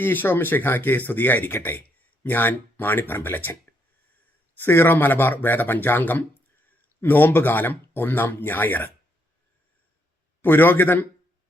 ഈശോ മിശിഹായ്ക്ക് സ്തുതിയായിരിക്കട്ടെ. ഞാൻ മാണിപ്പറമ്പലച്ചൻ. സീറോ മലബാർ വേദപഞ്ചാംഗം നോമ്പുകാലം ഒന്നാം ഞായർ. പുരോഹിതൻ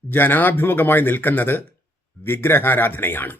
ജനാഭിമുഖമായി നിൽക്കുന്നത് വിഗ്രഹാരാധനയാണ്.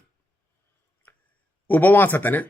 ഉപവാസത്തിന്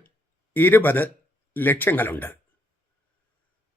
ഇരുപത് ലക്ഷ്യങ്ങളുണ്ട്.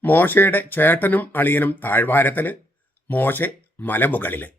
മോശയുടെ ചേട്ടനും അളിയനും താഴ്വാരത്തിൽ മോശ മലമുകളിൽ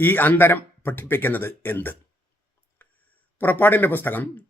ഈ അന്തരം പഠിപ്പിക്കുന്നത് എന്ത്? പുറപ്പാടിന്റെ പുസ്തകം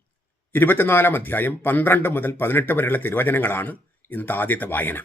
ഇരുപത്തിനാലാം അധ്യായം പന്ത്രണ്ട് മുതൽ പതിനെട്ട് വരെയുള്ള തിരുവചനങ്ങളാണ് ഇന്നത്തെ ആദ്യത്തെ വായന.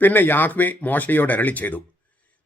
പിന്നെ യാഹ്വെ മോശയോട് അരളി ചെയ്തു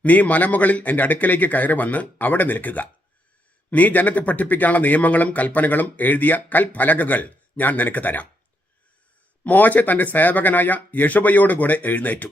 നീ മലമുകളിൽ എന്റെ അടുക്കലേക്ക് കയറി വന്ന് അവിടെ നിൽക്കുക. നീ ജനത്തെ പഠിപ്പിക്കാനുള്ള നിയമങ്ങളും കൽപ്പനകളും എഴുതിയ കൽഫലകകൾ ഞാൻ നിനക്ക് തരാം. മോശ തന്റെ സേവകനായ യശുബയോടുകൂടെ എഴുന്നേറ്റു.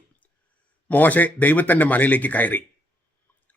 മോശെ ദൈവത്തിന്റെ മലയിലേക്ക് കയറി.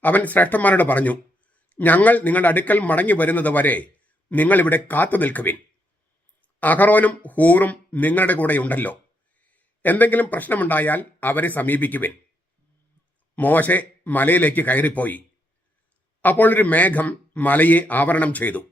അവൻ ശ്രേഷ്ഠന്മാരോട് പറഞ്ഞു ഞങ്ങൾ നിങ്ങളുടെ അടുക്കൽ മടങ്ങി വരുന്നത് വരെ നിങ്ങൾ ഇവിടെ കാത്തു നിൽക്കുവിൻ. അഹറോനും ഹൂറും നിങ്ങളുടെ കൂടെ ഉണ്ടല്ലോ എന്തെങ്കിലും പ്രശ്നമുണ്ടായാൽ അവരെ സമീപിക്കുവിൻ. മോശെ മലയിലേക്ക് കയറിപ്പോയി. അപ്പോൾ ഒരു മേഘം മലയെ ആവരണം ചെയ്തു.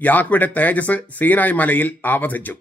യാഹ്വയുടെ തേജസ് സീനായ് മലയിൽ ആവസിച്ചു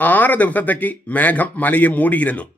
ആറ് ദിവസത്തേക്ക് മേഘം മലയെ മൂടിയിരുന്നു.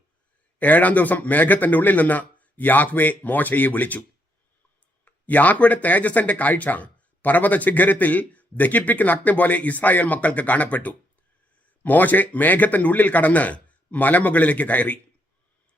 ഏഴാം ദിവസം മേഘത്തിന്റെ ഉള്ളിൽ നിന്ന് യാഹ്വെ മോശയെ വിളിച്ചു. യാഹ്വയുടെ തേജസ്സിന്റെ കാഴ്ച പർവത ശിഖരത്തിൽ ദഹിപ്പിക്കുന്ന അഗ്നി പോലെ ഇസ്രായേൽ മക്കൾക്ക് കാണപ്പെട്ടു. മോശെ മേഘത്തിന്റെ ഉള്ളിൽ കടന്ന് മലമുകളിലേക്ക് കയറി.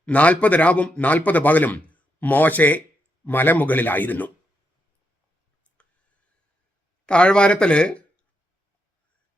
നാൽപ്പത് രാവും നാൽപ്പത് പകലും മോശെ മലമുകളിലായിരുന്നു. താഴ്വാരത്തിൽ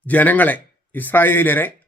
ജനങ്ങളെ ഇസ്രായേലരെ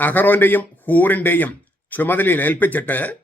അഹറോന്റെയും ഹൂറിന്റെയും ചുമതലയിൽ ഏൽപ്പിച്ചിട്ട്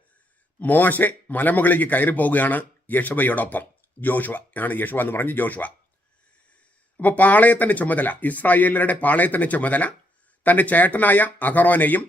മോശെ മലമുകളിലേക്ക് കയറി പോവുകയാണ് യശുവയോടൊപ്പം ജോഷുവ ആണ് യശുവ എന്ന് പറഞ്ഞ് ജോഷുവ അപ്പോൾ പാളയത്തിന്റെ ചുമതല ഇസ്രായേലരുടെ പാളയത്തിന്റെ ചുമതല തന്റെ ചേട്ടനായ അഹറോനെയും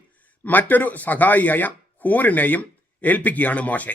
മറ്റൊരു സഹായിയായ ഹൂറിനെയും ഏൽപ്പിക്കുകയാണ് മോശെ.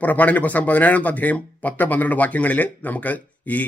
പുറപ്പാടിന്റെ പുസ്തകം പതിനേഴാം അധ്യായം പത്ത് പന്ത്രണ്ട് വാക്യങ്ങളിൽ നമുക്ക് ഈ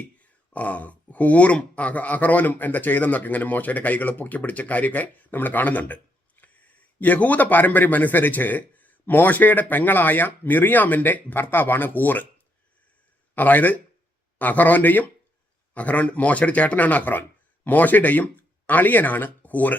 ഹൂറും അഹറോനും എന്താ ചെയ്തെന്നൊക്കെ ഇങ്ങനെ മോശയുടെ കൈകൾ പൊക്കി പിടിച്ച കാര്യമൊക്കെ നമ്മൾ കാണുന്നുണ്ട്. യഹൂദ പാരമ്പര്യം അനുസരിച്ച് മോശയുടെ പെങ്ങളായ മിറിയാമിന്റെ ഭർത്താവാണ് ഹൂറ്. അതായത് അഹറോന്റെയും അഹറോൻ മോശയുടെ ചേട്ടനാണ് അഹ്റോൻ മോശയുടെയും അളിയനാണ് ഹൂർ.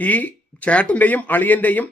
ഈ ചേട്ടന്റെയും അളിയന്റെയും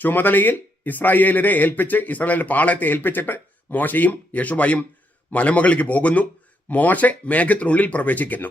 ചുമതലയിൽ ഇസ്രായേലരെ ഏൽപ്പിച്ച് ഇസ്രായേലിന്റെ പാളയത്തെ ഏൽപ്പിച്ചിട്ട് മോശയും യേശുബായും മലമുകളിലേക്ക് പോകുന്നു. മോശ മേഘത്തിനുള്ളിൽ പ്രവേശിക്കുന്നു.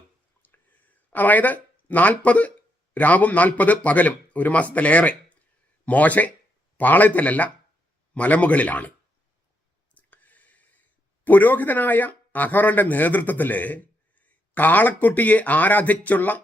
അതായത് നാൽപ്പത് രാവും നാൽപ്പത് പകലും ഒരു മാസത്തിലേറെ മോശ പാളയത്തിലല്ല മലമുകളിലാണ്. പുരോഹിതനായ അഹറോന്റെ നേതൃത്വത്തിൽ കാളക്കുട്ടിയെ ആരാധിച്ചുള്ള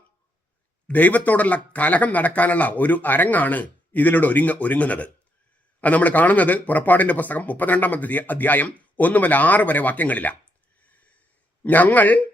ദൈവത്തോടുള്ള കലഹം നടക്കാനുള്ള ഒരു അരങ്ങാണ് ഇതിലൂടെ ഒരുങ്ങ ഒരുങ്ങുന്നത്. അത് നമ്മൾ കാണുന്നത് പുറപ്പാടിന്റെ പുസ്തകം മുപ്പത്തിരണ്ടാം അധ്യ- അധ്യായം ഒന്ന് മുതൽ ആറ് വരെ വാക്യങ്ങളിലാണ് ഞങ്ങൾ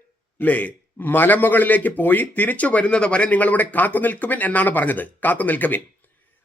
ലേ മലമുകളിലേക്ക് പോയി തിരിച്ചു വരുന്നത് വരെ നിങ്ങളിവിടെ കാത്തു നിൽക്കുവിൻ എന്നാണ് പറഞ്ഞത്. കാത്തു നിൽക്കുവിൻ.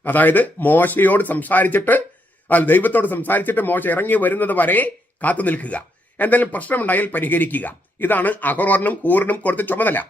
അതായത് മോശയോട് സംസാരിച്ചിട്ട് ദൈവത്തോട് സംസാരിച്ചിട്ട് മോശ ഇറങ്ങി വരുന്നത് വരെ കാത്തു നിൽക്കുക. എന്തെങ്കിലും പ്രശ്നമുണ്ടായാൽ പരിഹരിക്കുക. ഇതാണ് അഹറോറിനും ഹൂറിനും കൊടുത്ത ചുമതല.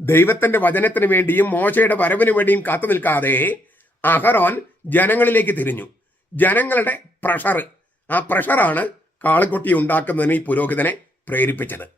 ദൈവത്തിന്റെ വചനത്തിന് വേണ്ടിയും മോശയുടെ വരവിന് വേണ്ടിയും കാത്തു നിൽക്കാതെ അഹറോൻ ജനങ്ങളിലേക്ക് തിരിഞ്ഞു. ജനങ്ങളുടെ പ്രഷർ ആ പ്രഷറാണ് കാളക്കുട്ടി ഉണ്ടാക്കുന്നതിന് ഈ പുരോഹിതനെ പ്രേരിപ്പിച്ചത്.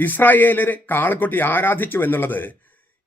ഇസ്രായേലര് കാളക്കുട്ടി ആരാധിച്ചു എന്നുള്ളത്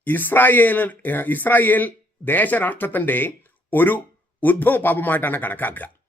ഇസ്രായേൽ ഇസ്രായേൽ ദേശരാഷ്ട്രത്തിന്റെ ഒരു ഉദ്ഭവ പാപമായിട്ടാണ് കണക്കാക്കുക.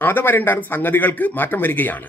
അതുവരെ വരേണ്ട സംഗതികൾക്ക് മാറ്റം വരികയാണ്.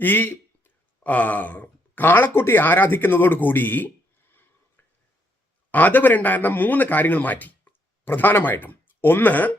ഈ കാളക്കുട്ടി ആരാധിക്കുന്നതോടുകൂടി അതുവരെ ഉണ്ടായിരുന്ന മൂന്ന് കാര്യങ്ങൾ മാറ്റി. പ്രധാനമായിട്ടും ഒന്ന്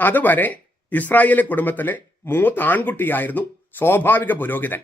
അതുവരെ ഇസ്രായേലി കുടുംബത്തിലെ മൂത്ത ആൺകുട്ടിയായിരുന്നു സ്വാഭാവിക പുരോഹിതൻ.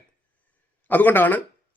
അതുകൊണ്ടാണ്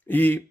ഈ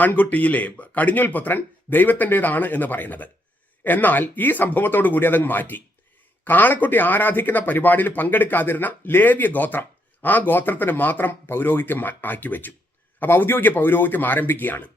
ആൺകുട്ടിയിലെ കടിഞ്ഞുൽ പുത്രൻ ദൈവത്തിന്റെതാണ് എന്ന് പറയുന്നത്. എന്നാൽ ഈ സംഭവത്തോടു കൂടി അതങ്ങ് മാറ്റി. കാളക്കുട്ടി ആരാധിക്കുന്ന പരിപാടിയിൽ പങ്കെടുക്കാതിരുന്ന ലേവ്യ ഗോത്രം ആ ഗോത്രത്തിന് മാത്രം പൗരോഹിത്യം ആക്കി വെച്ചു. അപ്പൊ ഔദ്യോഗിക പൗരോഹിത്യം ആരംഭിക്കുകയാണ്.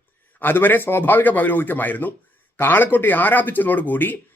അതുവരെ സ്വാഭാവിക പൗരോഹിത്യമായിരുന്നു. കാളക്കുട്ടി ആരാധിച്ചതോടുകൂടി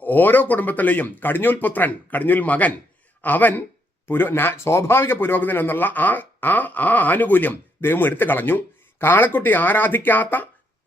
ഓരോ കുടുംബത്തിലെയും കടിഞ്ഞൂൽ പുത്രൻ കടിഞ്ഞൂൽ മകൻ അവൻ പുരോ സ്വാഭാവിക പുരോഗതി എന്നുള്ള ആ ആ ആ ആനുകൂല്യം ദൈവം എടുത്തു കളഞ്ഞു. കാളക്കുട്ടി ആരാധിക്കാത്ത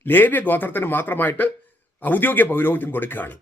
ലേവ്യ ഗോത്രത്തിന് മാത്രമായിട്ട് ഔദ്യോഗിക പൗരോഹിത്യം കൊടുക്കുകയാണ്.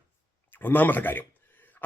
ഒന്നാമത്തെ കാര്യം.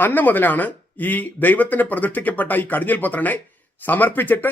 അന്ന് മുതലാണ് ഈ ദൈവത്തിന് പ്രതിഷ്ഠിക്കപ്പെട്ട ഈ കടിഞ്ഞൽ പുത്രനെ സമർപ്പിച്ചിട്ട്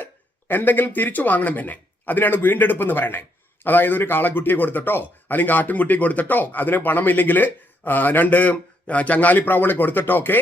എന്തെങ്കിലും തിരിച്ചു വാങ്ങണം എന്നെ. അതിനാണ് വീണ്ടെടുപ്പ് എന്ന് പറയണേ. അതായത് ഒരു കാളക്കുട്ടിയെ കൊടുത്തിട്ടോ അല്ലെങ്കിൽ ആട്ടിൻകുട്ടിയെ കൊടുത്തിട്ടോ അതിന് പണമില്ലെങ്കിൽ രണ്ട് ചങ്ങാലിപ്രാവുകളെ കൊടുത്തിട്ടോ ഒക്കെ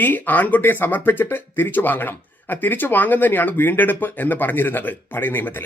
ഈ ആൺകുട്ടിയെ സമർപ്പിച്ചിട്ട് തിരിച്ചു വാങ്ങണം. ആ തിരിച്ചു വാങ്ങുന്നതിനെയാണ് വീണ്ടെടുപ്പ് എന്ന് പറഞ്ഞിരുന്നത് പഴയ നിയമത്തിൽ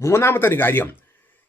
മൂന്നാമത്തെ ഒരു കാര്യം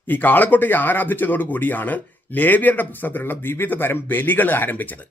ഈ കാളക്കുട്ടിയെ ആരാധിച്ചതോടുകൂടിയാണ് ലേവിയറുടെ പുസ്തകത്തിലുള്ള വിവിധ തരം ബലികൾ ആരംഭിച്ചത്.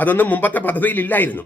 അതൊന്നും മുമ്പത്തെ പദ്ധതിയിൽ ഇല്ലായിരുന്നു.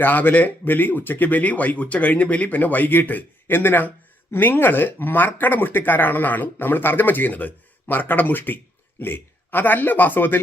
രാവിലെ ബലി ഉച്ചയ്ക്ക് ബലി വൈ ഉച്ച കഴിഞ്ഞ് ബലി പിന്നെ വൈകിട്ട്. എന്തിനാ? നിങ്ങൾ മർക്കട മുഷ്ടിക്കാരാണെന്നാണ് നമ്മൾ തർജമ ചെയ്യുന്നത്. മർക്കട മുഷ്ടി. അല്ലേ അതല്ല വാസ്തവത്തിൽ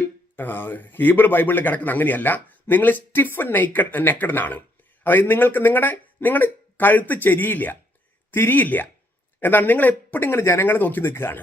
ഹീബ്രു ബൈബിളിൽ കിടക്കുന്ന അങ്ങനെയല്ല. നിങ്ങൾ സ്റ്റിഫ് നെക്കഡ് നെക്കഡെന്നാണ് അതായത് നിങ്ങൾക്ക് നിങ്ങളുടെ നിങ്ങളുടെ കഴുത്ത് ചെരിയില്ല തിരിയില്ല. എന്താണ്? നിങ്ങൾ എപ്പോഴും ഇങ്ങനെ ജനങ്ങളെ നോക്കി നിൽക്കുകയാണ്.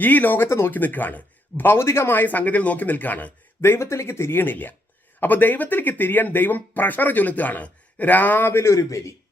ഈ ലോകത്തെ നോക്കി നിൽക്കുകയാണ്. ഭൗതികമായ സംഗതിയിൽ നോക്കി നിൽക്കുകയാണ്. ദൈവത്തിലേക്ക് തിരിയണില്ല. അപ്പൊ ദൈവത്തിലേക്ക് തിരിയാൻ ദൈവം പ്രഷർ ചൊലുത്തുകയാണ് രാവിലെ ഒരു ബലി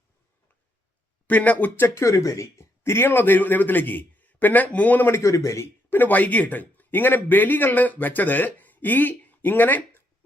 പിന്നെ ഉച്ചയ്ക്ക് ഒരു ബലി തിരിയാനുള്ള ദൈവ- ദൈവത്തിലേക്ക്. പിന്നെ മൂന്ന് മണിക്ക് ഒരു ബലി പിന്നെ വൈകിട്ട്. ഇങ്ങനെ ബലികളിൽ വെച്ചത് ഈ ഇങ്ങനെ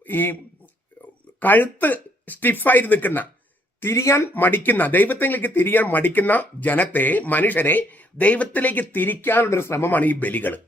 ഈ കഴുത്ത് സ്റ്റിഫായി നിൽക്കുന്ന തിരിയാൻ മടിക്കുന്ന ദൈവത്തിലേക്ക് തിരിയാൻ മടിക്കുന്ന ജനത്തെ മനുഷ്യരെ ദൈവത്തിലേക്ക് തിരിക്കാനുള്ള ഒരു ശ്രമമാണ് ഈ ബലികൾ.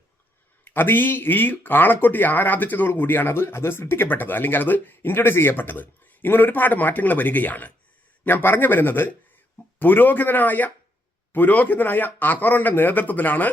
അത് ഈ ഈ കാളക്കൊട്ടി ആരാധിച്ചതോടു കൂടിയാണ് അത് അത് സൃഷ്ടിക്കപ്പെട്ടത് അല്ലെങ്കിൽ അത് ഇൻട്രൊഡ്യൂസ് ചെയ്യപ്പെട്ടത്. ഇങ്ങനെ ഒരുപാട് മാറ്റങ്ങൾ വരികയാണ്. ഞാൻ പറഞ്ഞു വരുന്നത് പുരോഹിതനായ പുരോഹിതനായ അഹറോന്റെ നേതൃത്വത്തിലാണ്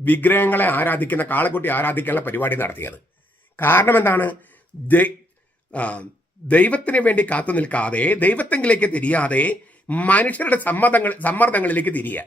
വിഗ്രഹങ്ങളെ ആരാധിക്കുന്ന കാളക്കുട്ടി ആരാധിക്കാനുള്ള പരിപാടി നടത്തിയത്. കാരണം എന്താണ്? ദൈവത്തിന് വേണ്ടി കാത്തു നിൽക്കാതെ ദൈവത്തെങ്കിലേക്ക് തിരിയാതെ മനുഷ്യരുടെ സമ്മർദ്ദങ്ങൾ സമ്മർദ്ദങ്ങളിലേക്ക് തിരിയുക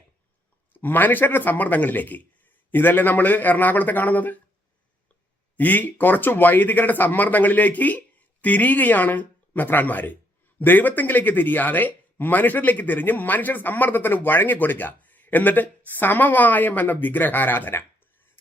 മനുഷ്യരുടെ സമ്മർദ്ദങ്ങളിലേക്ക്. ഇതല്ലേ നമ്മൾ എറണാകുളത്ത് കാണുന്നത്? ഈ കുറച്ച് വൈദികരുടെ സമ്മർദ്ദങ്ങളിലേക്ക് തിരിയുകയാണ് മെത്രാന്മാര്. ദൈവത്തെങ്കിലേക്ക് തിരിയാതെ മനുഷ്യരിലേക്ക് തിരിഞ്ഞ് മനുഷ്യർ സമ്മർദ്ദത്തിന് വഴങ്ങിക്കൊടുക്കുക എന്നിട്ട് സമവായം എന്ന വിഗ്രഹാരാധന.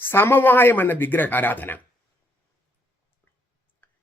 സമവായം എന്ന വിഗ്രഹാരാധന.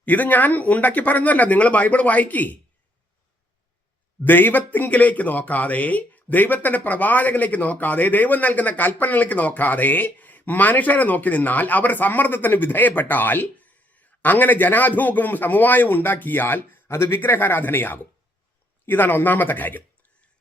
ഇത് ഞാൻ ഉണ്ടാക്കി പറയുന്നതല്ല നിങ്ങൾ ബൈബിൾ വായിക്കി. ദൈവത്തിങ്കിലേക്ക് നോക്കാതെ ദൈവത്തിന്റെ പ്രവാചകലേക്ക് നോക്കാതെ ദൈവം നൽകുന്ന കൽപ്പനകളിലേക്ക് നോക്കാതെ മനുഷ്യരെ നോക്കി നിന്നാൽ അവർ സമ്മർദ്ദത്തിന് വിധേയപ്പെട്ടാൽ അങ്ങനെ ജനാഭിമുഖവും സമവായവും ഉണ്ടാക്കിയാൽ അത് വിഗ്രഹാരാധനയാകും. ഇതാണ് ഒന്നാമത്തെ കാര്യം.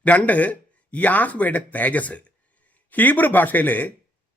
രണ്ട് യാഹ്വയുടെ തേജസ്. ഹീബ്രു ഭാഷയിൽ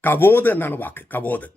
കവോദ് എന്നാണ് വാക്ക് കവോദ്.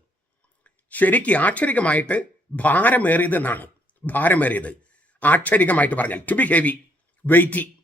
ശരിക്ക് ആക്ഷരികമായിട്ട് ഭാരമേറിയത് എന്നാണ് ഭാരമേറിയത്. ആക്ഷരികമായിട്ട് പറഞ്ഞാൽ ടു ബി ഹെവി വെയിറ്റി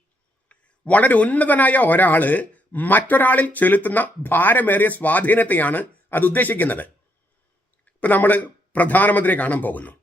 വളരെ ഉന്നതനായ ഒരാൾ മറ്റൊരാളിൽ ചെലുത്തുന്ന ഭാരമേറിയ സ്വാധീനത്തെയാണ് അത് ഉദ്ദേശിക്കുന്നത്. ഇപ്പൊ നമ്മൾ പ്രധാനമന്ത്രിയെ കാണാൻ പോകുന്നു.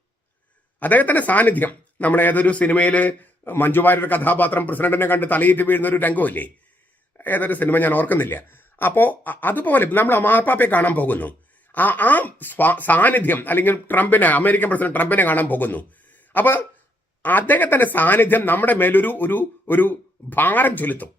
അദ്ദേഹത്തിന്റെ സാന്നിധ്യം നമ്മൾ ഏതൊരു സിനിമയിൽ മഞ്ജു വാര്യരുടെ കഥാപാത്രം പ്രസിഡന്റിനെ കണ്ട് തലയിട്ട് വീഴുന്ന ഒരു രംഗമില്ലേ? ഏതൊരു സിനിമ ഞാൻ ഓർക്കുന്നില്ല. അപ്പോൾ അതുപോലെ നമ്മൾ മാപ്പാപ്പയെ കാണാൻ പോകുന്നു. ആ ആ സാന്നിധ്യം അല്ലെങ്കിൽ ട്രംപിനെ അമേരിക്കൻ പ്രസിഡന്റ് ട്രംപിനെ കാണാൻ പോകുന്നു. അപ്പോൾ അദ്ദേഹത്തിന്റെ സാന്നിധ്യം നമ്മുടെ മേലൊരു ഒരു ഒരു ഭാരം ചെലുത്തും.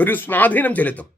ഒരു സ്വാധീനം ചെലുത്തും.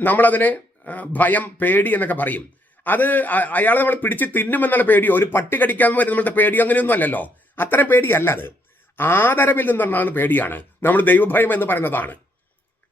നമ്മളതിനെ ഭയം പേടി എന്നൊക്കെ പറയും. അത് അയാളെ നമ്മൾ പിടിച്ച് തിന്നുമെന്നുള്ള പേടിയോ ഒരു പട്ടി കടിക്കാൻ വരും നമ്മളുടെ പേടിയോ അങ്ങനെയൊന്നും അല്ലല്ലോ. അത്തരം പേടിയല്ല അത്. ആദരവിൽ നിന്നുണ്ടാകുന്ന പേടിയാണ്. നമ്മൾ ദൈവഭയം എന്ന് പറയുന്നതാണ്.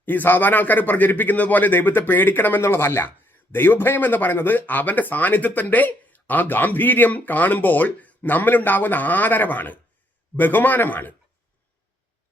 ഈ സാധാരണ ആൾക്കാർ പ്രചരിപ്പിക്കുന്നത് പോലെ ദൈവത്തെ പേടിക്കണം എന്നുള്ളതല്ല ദൈവഭയം എന്ന് പറയുന്നത് അവന്റെ സാന്നിധ്യത്തിന്റെ ആ ഗാംഭീര്യം കാണുമ്പോൾ നമ്മളുണ്ടാകുന്ന ആദരവാണ്. ബഹുമാനമാണ്.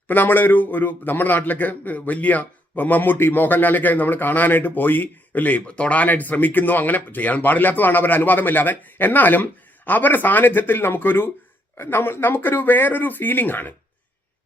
ഇപ്പൊ നമ്മളൊരു ഒരു നമ്മുടെ നാട്ടിലൊക്കെ വലിയ മമ്മൂട്ടി മോഹൻലാലൊക്കെ നമ്മൾ കാണാനായിട്ട് പോയി അല്ലേ? തൊടാനായിട്ട് ശ്രമിക്കുന്നു അങ്ങനെ ചെയ്യാൻ പാടില്ലാത്തതാണ് അവരുടെ അനുവാദമില്ലാതെ. എന്നാലും അവരുടെ സാന്നിധ്യത്തിൽ നമുക്കൊരു നമ്മൾ നമുക്കൊരു വേറൊരു ഫീലിംഗ് ആണ്.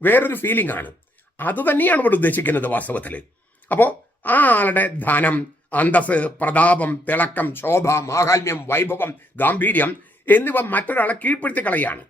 വേറൊരു ഫീലിംഗ് ആണ്. അത് തന്നെയാണ് ഇവിടെ ഉദ്ദേശിക്കുന്നത് വാസ്തവത്തിൽ. അപ്പോൾ ആ ആളുടെ ധനം അന്തസ് പ്രതാപം തിളക്കം ശോഭ മാഹാത്മ്യം വൈഭവം ഗാംഭീര്യം എന്നിവ മറ്റൊരാളെ കീഴ്പ്പെടുത്തി കളയാണ്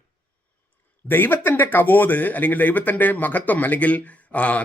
ദൈവത്തിന്റെ കവോത് അല്ലെങ്കിൽ ദൈവത്തിന്റെ മഹത്വം അല്ലെങ്കിൽ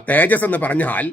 തേജസ് എന്ന് പറഞ്ഞാൽ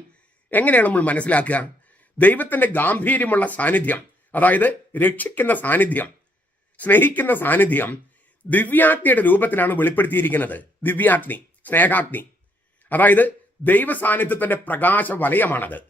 എങ്ങനെയാണ് നമ്മൾ മനസ്സിലാക്കുക? ദൈവത്തിന്റെ ഗാംഭീര്യമുള്ള സാന്നിധ്യം അതായത് രക്ഷിക്കുന്ന സാന്നിധ്യം സ്നേഹിക്കുന്ന സാന്നിധ്യം ദിവ്യാഗ്നിയുടെ രൂപത്തിലാണ് വെളിപ്പെടുത്തിയിരിക്കുന്നത്. ദിവ്യാഗ്നി സ്നേഹാഗ്നി. അതായത് ദൈവ സാന്നിധ്യത്തിന്റെ പ്രകാശ വലയമാണത്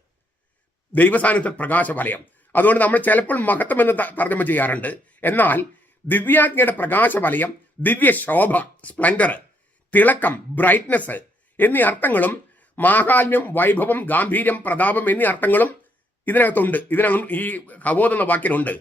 ദൈവ സാന്നിധ്യ പ്രകാശ വലയം അതുകൊണ്ട് നമ്മൾ ചിലപ്പോൾ മഹത്വം എന്ന് തർജമ ചെയ്യാറുണ്ട്. എന്നാൽ ദിവ്യാഗ്നിയുടെ പ്രകാശ വലയം ദിവ്യ ശോഭ സ്പ്ലെൻഡർ തിളക്കം ബ്രൈറ്റ്നസ് എന്നീ അർത്ഥങ്ങളും മാഹാത്മ്യം വൈഭവം ഗാംഭീര്യം പ്രതാപം എന്നീ അർത്ഥങ്ങളും ഇതിനകത്തുണ്ട്. ഇതിനകം ഈ ഹവോദ് എന്ന വാക്കിനുണ്ട്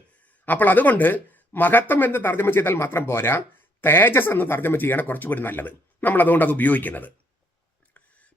അപ്പോൾ അതുകൊണ്ട് മഹത്വം എന്ന് തർജമ ചെയ്താൽ മാത്രം പോരാ തേജസ് എന്ന് തർജമ ചെയ്യാണ് കുറച്ചുകൂടി നല്ലത്. നമ്മൾ അതുകൊണ്ട് അത് ഉപയോഗിക്കുന്നത്.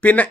പിന്നെ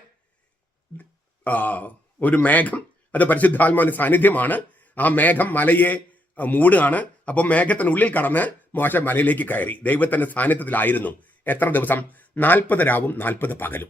ഒരു മേഘം അത് പരിശുദ്ധാത്മാവിന്റെ സാന്നിധ്യമാണ്. ആ മേഘം മലയെ മൂടുകയാണ്. അപ്പം മേഘത്തിനുള്ളിൽ കടന്ന് മോശ മലയിലേക്ക് കയറി. ദൈവത്തിന്റെ സാന്നിധ്യത്തിലായിരുന്നു. എത്ര ദിവസം? നാൽപ്പത് രാവും നാൽപ്പത് പകലും.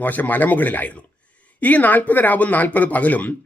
മോശ മലമുകളിലായിരുന്നു. ഈ നാൽപ്പത് രാവും നാൽപ്പത് പകലും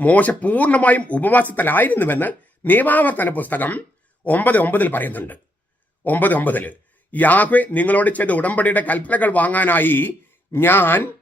മോശ പൂർണമായും ഉപവാസത്തിലായിരുന്നുവെന്ന് നിയമാവർത്തന പുസ്തകം ഒമ്പത് ഒമ്പതിൽ പറയുന്നുണ്ട്. ഒമ്പത് ഒമ്പതിൽ യാഹ്വെ നിങ്ങളോട് ചെയ്ത ഉടമ്പടിയുടെ കൽപ്പനകൾ വാങ്ങാനായി ഞാൻ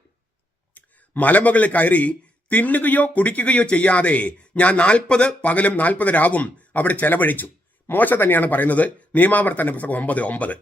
മലമുകളിൽ കയറി തിന്നുകയോ കുടിക്കുകയോ ചെയ്യാതെ ഞാൻ നാൽപ്പത് പകലും നാൽപ്പത് രാവും അവിടെ ചെലവഴിച്ചു. മോശ തന്നെയാണ് പറയുന്നത്. നിയമാവർത്തന പുസ്തകം ഒമ്പത് ഒമ്പത്.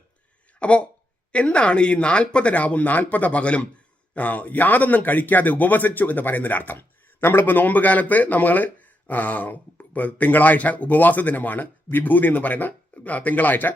അപ്പോൾ എന്താണ് ഈ നാൽപ്പത് രാവും നാൽപ്പത് പകലും യാതൊന്നും കഴിക്കാതെ ഉപവസിച്ചു എന്ന് പറയുന്നൊരു അർത്ഥം നമ്മളിപ്പോൾ നോമ്പ് കാലത്ത് നമ്മൾ തിങ്കളാഴ്ച ഉപവാസ ദിനമാണ്. വിഭൂതി എന്ന് പറയുന്ന തിങ്കളാഴ്ച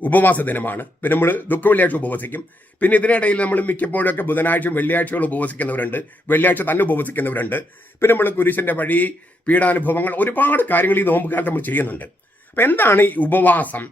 ഉപവാസ ദിനമാണ്. പിന്നെ നമ്മൾ ദുഃഖവെള്ളിയാഴ്ച ഉപവസിക്കും. പിന്നെ ഇതിനിടയിൽ നമ്മൾ മിക്കപ്പോഴൊക്കെ ബുധനാഴ്ചയും വെള്ളിയാഴ്ചകൾ ഉപവസിക്കുന്നവരുണ്ട്. വെള്ളിയാഴ്ച തന്നെ ഉപവസിക്കുന്നവരുണ്ട്. പിന്നെ നമ്മൾ കുരിശിന്റെ വഴി പീഡാനുഭവങ്ങൾ ഒരുപാട് കാര്യങ്ങൾ ഈ നോമ്പ് കാലത്ത് നമ്മൾ ചെയ്യുന്നുണ്ട്. അപ്പം എന്താണ് ഈ ഉപവാസം?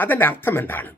അതിന്റെ അർത്ഥം എന്താണ്?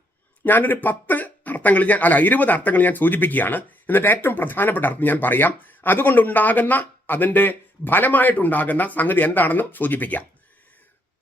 ഞാനൊരു പത്ത് അർത്ഥങ്ങൾ ഞാൻ അല്ല ഇരുപത് അർത്ഥങ്ങൾ ഞാൻ സൂചിപ്പിക്കുകയാണ്. എന്നിട്ട് ഏറ്റവും പ്രധാനപ്പെട്ട അർത്ഥം ഞാൻ പറയാം. അതുകൊണ്ടുണ്ടാകുന്ന അതിന്റെ ഫലമായിട്ടുണ്ടാകുന്ന സംഗതി എന്താണെന്നും സൂചിപ്പിക്കാം.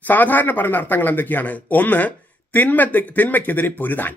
സാധാരണ പറയുന്ന അർത്ഥങ്ങൾ എന്തൊക്കെയാണ്? ഒന്ന് തിന്മ തിന്മയ്ക്കെതിരെ പൊരുതാൻ.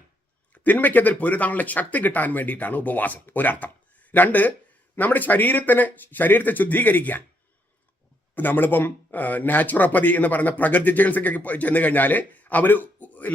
തിന്മയ്ക്കെതിരെ പൊരുതാനുള്ള ശക്തി കിട്ടാൻ വേണ്ടിയിട്ടാണ് ഉപവാസം. ഒരർത്ഥം. രണ്ട് നമ്മുടെ ശരീരത്തിന് ശരീരത്തെ ശുദ്ധീകരിക്കാൻ. നമ്മളിപ്പം നാച്ചുറോപ്പതി എന്ന് പറയുന്ന പ്രകൃതി ചികിത്സയ്ക്ക് ചെന്ന് കഴിഞ്ഞാൽ അവർ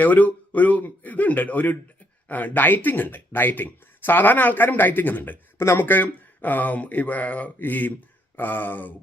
ഒരു ഒരു ഇതുണ്ട് ഒരു ഡയറ്റിംഗ് ഉണ്ട് ഡയറ്റിംഗ്. സാധാരണ ആൾക്കാരും ഡയറ്റിംഗ് ഉണ്ട് ഇപ്പം നമുക്ക് ഈ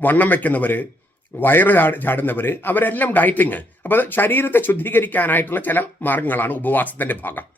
വണ്ണം വെക്കുന്നവർ വയറ് ചാട് ചാടുന്നവർ അവരെല്ലാം ഡയറ്റിങ് അപ്പോൾ ശരീരത്തെ ശുദ്ധീകരിക്കാനായിട്ടുള്ള ചില മാർഗങ്ങളാണ് ഉപവാസത്തിന്റെ ഭാഗം.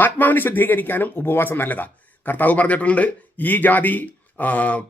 ആത്മാവിനെ ശുദ്ധീകരിക്കാനും ഉപവാസം നല്ലതാണ് കർത്താവ് പറഞ്ഞിട്ടുണ്ട് ഈ ജാതി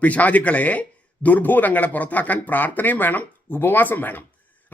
പിശാചുക്കളെ ദുർഭൂതങ്ങളെ പുറത്താക്കാൻ പ്രാർത്ഥനയും വേണം ഉപവാസം വേണം.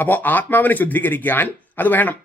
അപ്പോൾ ആത്മാവിനെ ശുദ്ധീകരിക്കാൻ അത് വേണം.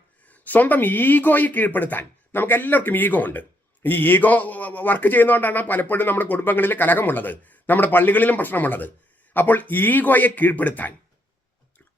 സ്വന്തം ഈഗോയെ കീഴ്പ്പെടുത്താൻ. നമുക്ക് എല്ലാവർക്കും ഈഗോ ഉണ്ട്. ഈ ഈഗോ വർക്ക് ചെയ്യുന്നതുകൊണ്ടാണ് പലപ്പോഴും നമ്മുടെ കുടുംബങ്ങളിൽ കലഹമുള്ളത്. നമ്മുടെ പള്ളികളിലും പ്രശ്നമുള്ളത്. അപ്പോൾ ഈഗോയെ കീഴ്പ്പെടുത്താൻ.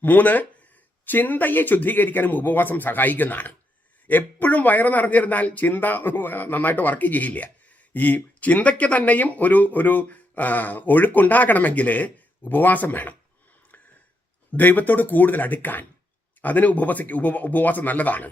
മൂന്ന് ചിന്തയെ ശുദ്ധീകരിക്കാനും ഉപവാസം സഹായിക്കുന്നതാണ്. എപ്പോഴും വയറ് നിറഞ്ഞിരുന്നാൽ ചിന്ത നന്നായിട്ട് വർക്ക് ചെയ്യില്ല. ഈ ചിന്തയ്ക്ക് തന്നെയും ഒരു ഒരു ഒഴുക്കുണ്ടാകണമെങ്കിൽ ഉപവാസം വേണം. ദൈവത്തോട് കൂടുതൽ അടുക്കാൻ. അതിന് ഉപവസ ഉപ ഉപവാസം നല്ലതാണ്.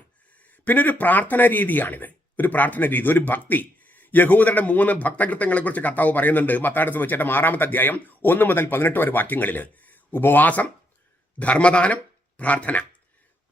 പിന്നെ ഒരു പ്രാർത്ഥന രീതിയാണിത്. ഒരു പ്രാർത്ഥന രീതി ഒരു ഭക്തി. യഹൂദരുടെ മൂന്ന് ഭക്തകൃത്യങ്ങളെ കുറിച്ച് കർത്താവ് പറയുന്നുണ്ട്. മത്താടത്ത് സുവിശേഷം ആറാമത്തെ അധ്യായം ഒന്ന് മുതൽ പതിനെട്ട് വരെ വാക്യങ്ങളിൽ ഉപവാസം ധർമ്മദാനം പ്രാർത്ഥന.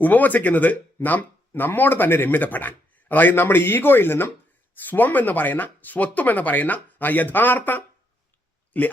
ഉപവസിക്കുന്നത് നാം നമ്മോട് തന്നെ രമ്യതപ്പെടാൻ. അതായത് നമ്മുടെ ഈഗോയിൽ നിന്നും സ്വം എന്ന് പറയുന്ന സ്വത്വം എന്ന് പറയുന്ന ആ യഥാർത്ഥ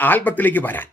ആൽബത്തിലേക്ക് വരാൻ.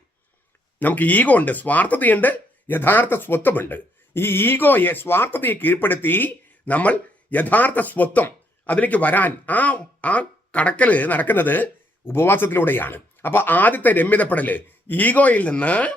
നമുക്ക് ഈഗോ ഉണ്ട് സ്വാർത്ഥതയുണ്ട് യഥാർത്ഥ സ്വത്വമുണ്ട് ഈ ഈഗോയെ സ്വാർത്ഥതയെ കീഴ്പ്പെടുത്തി നമ്മൾ യഥാർത്ഥ സ്വത്വം അതിലേക്ക് വരാൻ ആ ആ കടക്കൽ നടക്കുന്നത് ഉപവാസത്തിലൂടെയാണ്. അപ്പോൾ ആദ്യത്തെ രമ്യതപ്പെടൽ ഈഗോയിൽ നിന്ന്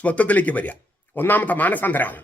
സ്വത്വത്തിലേക്ക് വരിക. ഒന്നാമത്തെ മാനസാന്തരമാണ്.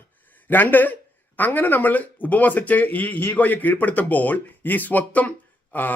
രണ്ട് അങ്ങനെ നമ്മൾ ഉപവസിച്ച് ഈ ഈഗോയെ കീഴ്പ്പെടുത്തുമ്പോൾ ഈ സ്വത്വം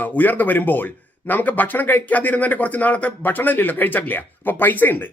ഉയർന്നു വരുമ്പോൾ നമുക്ക് ഭക്ഷണം കഴിക്കാതിരുന്നതിന്റെ കുറച്ച് നാളത്തെ ഭക്ഷണം ഇല്ലല്ലോ കഴിച്ചിട്ടില്ല. അപ്പൊ പൈസയുണ്ട്.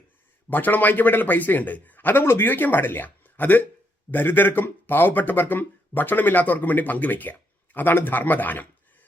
ഭക്ഷണം വാങ്ങിക്കാൻ വേണ്ടിയുള്ള പൈസയുണ്ട്. അത് നമ്മൾ ഉപയോഗിക്കാൻ പാടില്ല. അത് ദരിദ്രർക്കും പാവപ്പെട്ടവർക്കും ഭക്ഷണമില്ലാത്തവർക്കും വേണ്ടി പങ്കുവെക്കുക അതാണ് ധർമ്മദാനം.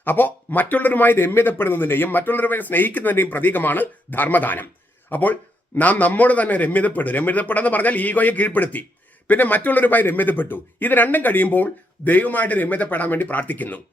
അപ്പോൾ മറ്റുള്ളവരുമായി രമ്യതപ്പെടുന്നതിന്റെയും മറ്റുള്ളവരുമായി സ്നേഹിക്കുന്നതിന്റെയും പ്രതീകമാണ് ധർമ്മദാനം. അപ്പോൾ നാം നമ്മോട് തന്നെ രമ്യതപ്പെടും. രമ്യതപ്പെടുക പറഞ്ഞാൽ ഈഗോയെ കീഴ്പ്പെടുത്തി. പിന്നെ മറ്റുള്ളവരുമായി രമ്യതപ്പെട്ടു. ഇത് രണ്ടും കഴിയുമ്പോൾ ദൈവമായിട്ട് രമ്യതപ്പെടാൻ വേണ്ടി പ്രാർത്ഥിക്കുന്നു.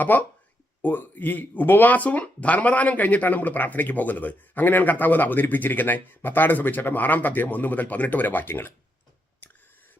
അപ്പോൾ ഈ ഉപവാസവും ധർമ്മദാനം കഴിഞ്ഞിട്ടാണ് നമ്മൾ പ്രാർത്ഥനയ്ക്ക് പോകുന്നത്. അങ്ങനെയാണ് കർത്താവ് അവതരിപ്പിച്ചിരിക്കുന്നത്. മത്താട് സഭിച്ചിട്ട് ആറാം തദ്യം ഒന്ന് മുതൽ പതിനെട്ട് വരെ വാക്യങ്ങൾ.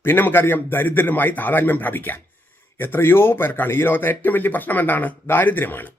പിന്നെ നമുക്കറിയാം ദരിദ്രരുമായി താതാത്മ്യം പ്രാപിക്കാൻ. എത്രയോ പേർക്കാണ് ഈ ലോകത്തെ ഏറ്റവും വലിയ പ്രശ്നം എന്താണ്? ദാരിദ്ര്യമാണ്.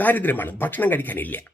ദാരിദ്ര്യമാണ്. ഭക്ഷണം കഴിക്കാനില്ല.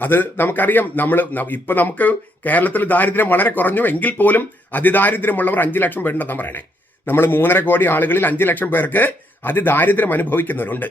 അത് നമുക്കറിയാം. നമ്മൾ ഇപ്പൊ നമുക്ക് കേരളത്തിൽ ദാരിദ്ര്യം വളരെ കുറഞ്ഞു. എങ്കിൽ പോലും അതിദാരിദ്ര്യമുള്ളവർ അഞ്ചു ലക്ഷം പേരുണ്ടെന്ന് പറയണേ. നമ്മൾ മൂന്നര കോടി ആളുകളിൽ അഞ്ചു ലക്ഷം പേർക്ക് അതിദാരിദ്ര്യം അനുഭവിക്കുന്നവരുണ്ട്.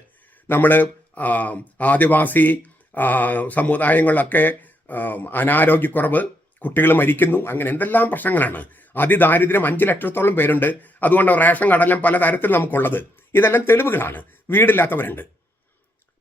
നമ്മൾ ആദിവാസി സമുദായങ്ങളിലൊക്കെ അനാരോഗ്യക്കുറവ് കുട്ടികൾ മരിക്കുന്നു അങ്ങനെ എന്തെല്ലാം പ്രശ്നങ്ങളാണ്. അതിദാരിദ്ര്യം അഞ്ച് ലക്ഷത്തോളം പേരുണ്ട്. അതുകൊണ്ട് റേഷൻ കടലം പലതരത്തിൽ നമുക്കുള്ളത്. ഇതെല്ലാം തെളിവുകളാണ്. വീടില്ലാത്തവരുണ്ട്.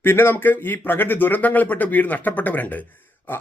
പിന്നെ നമുക്ക് ഈ പ്രകൃതി ദുരന്തങ്ങളിൽപ്പെട്ട് വീട് നഷ്ടപ്പെട്ടവരുണ്ട്.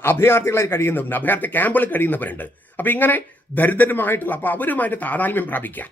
അഭയാർത്ഥികളായി കഴിയുന്നവരുണ്ട്. അഭയാർത്ഥി ക്യാമ്പുകളിൽ കഴിയുന്നവരുണ്ട്. അപ്പോൾ ഇങ്ങനെ ദരിദ്രരുമായിട്ടുള്ള അപ്പോൾ അവരുമായിട്ട് താതാത്മ്യം പ്രാപിക്കാൻ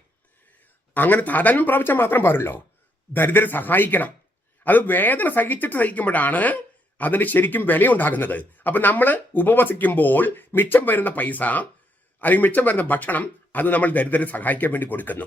അങ്ങനെ താതാത്മ്യം പ്രാപിച്ചാൽ മാത്രം പാടുള്ളൂ? ദരിദ്രരെ സഹായിക്കണം. അത് വേദന സഹിച്ചിട്ട് സഹിക്കുമ്പോഴാണ് അതിന് ശരിക്കും വിലയുണ്ടാകുന്നത്. അപ്പൊ നമ്മൾ ഉപവസിക്കുമ്പോൾ മിച്ചം വരുന്ന പൈസ അല്ലെങ്കിൽ മിച്ചം വരുന്ന ഭക്ഷണം അത് നമ്മൾ ദരിദ്രരെ സഹായിക്കാൻ വേണ്ടി കൊടുക്കുന്നു.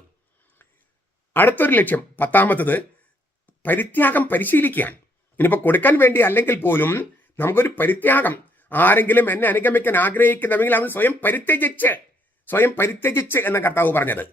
അടുത്തൊരു ലക്ഷ്യം പത്താമത്തത് പരിത്യാഗം പരിശീലിക്കാൻ ഇനിയിപ്പോ കൊടുക്കാൻ വേണ്ടി അല്ലെങ്കിൽ പോലും നമുക്കൊരു പരിത്യാഗം. ആരെങ്കിലും എന്നെ അനുഗമിക്കാൻ ആഗ്രഹിക്കുന്നുവെങ്കിൽ അവൻ സ്വയം പരിത്യജിച്ച് സ്വയം പരിത്യജിച്ച് എന്ന കർത്താവ് പറഞ്ഞത്.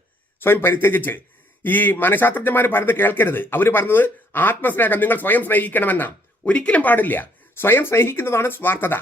സ്വയം പരിത്യജിച്ച്. ഈ മനഃശാസ്ത്രജ്ഞന്മാർ പറഞ്ഞത് കേൾക്കരുത്. അവർ പറഞ്ഞത് ആത്മസ്നേഹം നിങ്ങൾ സ്വയം സ്നേഹിക്കണമെന്നാ. ഒരിക്കലും പാടില്ല. സ്വയം സ്നേഹിക്കുന്നതാണ് സ്വാർത്ഥത.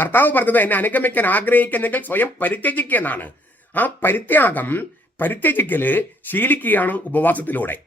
കർത്താവ് പറഞ്ഞത് എന്നെ അനുഗമിക്കാൻ ആഗ്രഹിക്കുന്നെങ്കിൽ സ്വയം പരിത്യജിക്കുക എന്നാണ്. ആ പരിത്യാഗം പരിത്യജിക്കൽ ശീലിക്കുകയാണ് ഉപവാസത്തിലൂടെ.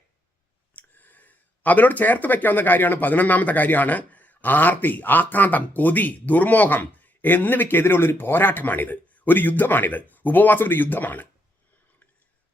അതിനോട് ചേർത്ത് വെക്കാവുന്ന കാര്യമാണ് പതിനൊന്നാമത്തെ കാര്യമാണ് ആർത്തി ആക്രാന്തം കൊതി ദുർമോഹം എന്നിവയ്ക്കെതിരെയുള്ള ഒരു പോരാട്ടമാണിത്. ഒരു യുദ്ധമാണിത്. ഉപവാസം ഒരു യുദ്ധമാണ്.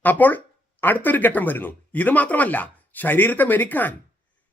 അപ്പോൾ അടുത്തൊരു ഘട്ടം വരുന്നു. ഇത് മാത്രമല്ല ശരീരത്തെ മെരിക്കാൻ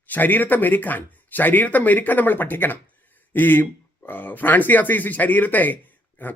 ശരീരത്തെ മെരിക്കാൻ ശരീരത്തെ മെരിക്കാൻ നമ്മൾ പഠിക്കണം. ഈ ഫ്രാൻസി അസീസ് ശരീരത്തെ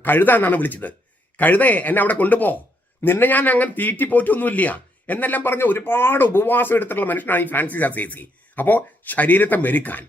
കഴുത എന്നാണ് വിളിച്ചത്. കഴുതയെ എന്നെ അവിടെ കൊണ്ടുപോ. നിന്നെ ഞാൻ അങ്ങനെ തീറ്റി പോറ്റൊന്നുമില്ല എന്നെല്ലാം പറഞ്ഞ ഒരുപാട് ഉപവാസം എടുത്തിട്ടുള്ള മനുഷ്യനാണ് ഈ ഫ്രാൻസിസ് അസീസി. അപ്പോൾ ശരീരത്തെ മെരുക്കാൻ.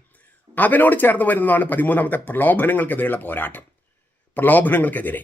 അതിനോട് ചേർന്ന് വരുന്നതാണ് പതിമൂന്നാമത്തെ പ്രലോഭനങ്ങൾക്കെതിരെയുള്ള പോരാട്ടം. പ്രലോഭനങ്ങൾക്കെതിരെ.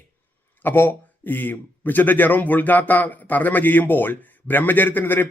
അപ്പോൾ ഈ വിശുദ്ധ ജെറോം വുൾഗാത്ത തർജമ ചെയ്യുമ്പോൾ ബ്രഹ്മചര്യത്തിനെതിരെ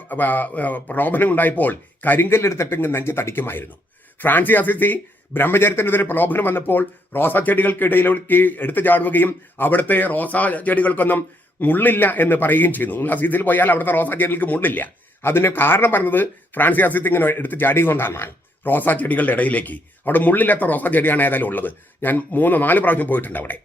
പ്രലോഭനം ഉണ്ടായപ്പോൾ കരിങ്കല്ലെടുത്തിട്ട് ഇങ്ങ് നെഞ്ചത്തടിക്കുമായിരുന്നു ഫ്രാൻസി അസിസി ബ്രഹ്മചര്യത്തിനെതിരെ പ്രലോഭനം വന്നപ്പോൾ റോസാ ചെടികൾക്കിടയിലേക്ക് എടുത്തു ചാടുകയും അവിടുത്തെ റോസാ ചെടികൾക്കൊന്നും മുള്ളില്ല എന്ന് പറയുകയും ചെയ്യുന്നു. അസീസിൽ പോയാൽ അവിടുത്തെ റോസാ ചെടികൾക്ക് മുള്ളില്ല. അതിന് കാരണം പറഞ്ഞത് ഫ്രാൻസി അസീസ് ഇങ്ങനെ എടുത്ത് ചാടിയതുകൊണ്ടാണ്. റോസാ ചെടികളുടെ ഇടയിലേക്ക്. അവിടെ മുള്ളില്ലാത്ത റോസാ ചെടിയാണ് ഏതായാലും ഉള്ളത്. ഞാൻ മൂന്നോ നാല് പ്രാവശ്യം പോയിട്ടുണ്ട് അവിടെ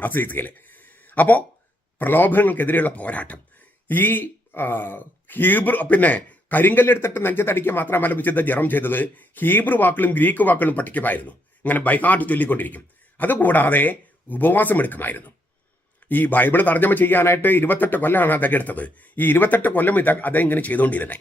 അസീസിയിൽ അപ്പോൾ പ്രലോഭനങ്ങൾക്കെതിരെയുള്ള പോരാട്ടം. ഈ ഹീബ്രു പിന്നെ കരിങ്കല്ലെടുത്തിട്ട് നെഞ്ചത്തടിക്കുക മാത്രമല്ല വിശുദ്ധ ജറം ചെയ്തത് ഹീബ്രു വാക്കുകളും ഗ്രീക്ക് വാക്കുകളും പഠിക്കുമായിരുന്നു. ഇങ്ങനെ ബൈഹാർട്ട് ചൊല്ലിക്കൊണ്ടിരിക്കും. അതുകൂടാതെ ഉപവാസം എടുക്കുമായിരുന്നു ഈ ബൈബിൾ തർജമ ചെയ്യാനായിട്ട് ഇരുപത്തെട്ട് കൊല്ലമാണ് അദ്ദേഹം എടുത്തത്. ഈ ഇരുപത്തെട്ട് കൊല്ലം ഇത് അദ്ദേഹം ഇങ്ങനെ ചെയ്തുകൊണ്ടിരുന്നത്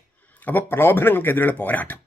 അപ്പോൾ പ്രലോഭനങ്ങൾക്കെതിരെയുള്ള പോരാട്ടം.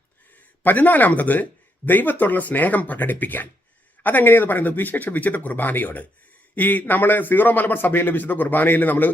പതിനാലാമത്തത് ദൈവത്തോടുള്ള സ്നേഹം പ്രകടിപ്പിക്കാൻ. അതെങ്ങനെയാണ് പറയുന്നത് വിശേഷ വിശുദ്ധ കുർബാനയോട്. ഈ നമ്മൾ സീറോ മലബാർ സഭയിലെ വിശുദ്ധ കുർബാനയിൽ നമ്മൾ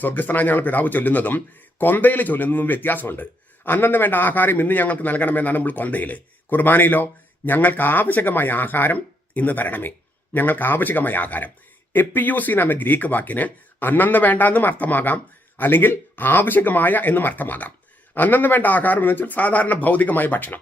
സ്വർഗസ്ഥനായ ഞങ്ങൾ പിതാവ് ചൊല്ലുന്നതും കൊന്തയിൽ ചൊല്ലുന്നതും വ്യത്യാസമുണ്ട്. അന്നന്ന് വേണ്ട ആഹാരം ഇന്ന് ഞങ്ങൾക്ക് നൽകണമെന്നാണ് നമ്മൾ കൊന്തയിൽ. കുർബാനയിലോ ഞങ്ങൾക്ക് ആവശ്യകമായ ആഹാരം ഇന്ന് തരണമേ. ഞങ്ങൾക്ക് ആവശ്യകമായ ആഹാരം. എപ്പിയൂസിൻ എന്ന ഗ്രീക്ക് വാക്കിന് അന്നന്ന് വേണ്ട എന്നും അർത്ഥമാകാം അല്ലെങ്കിൽ ആവശ്യകമായ എന്നും അർത്ഥമാകാം. അന്നന്ന് വേണ്ട ആഹാരം എന്ന് വെച്ചാൽ സാധാരണ ഭൗതികമായ ഭക്ഷണം.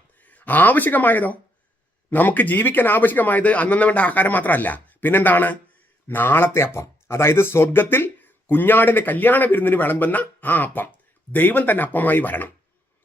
ആവശ്യകമായതോ? നമുക്ക് ജീവിക്കാൻ ആവശ്യകമായത് അന്നന്ന് വേണ്ട ആഹാരം മാത്രമല്ല. പിന്നെന്താണ്? നാളത്തെ അപ്പം. അതായത് സ്വർഗത്തിൽ കുഞ്ഞാടിന്റെ കല്യാണ വിരുന്നിന് വിളമ്പുന്ന ആ അപ്പം. ദൈവം തന്നെ അപ്പമായി വരണം.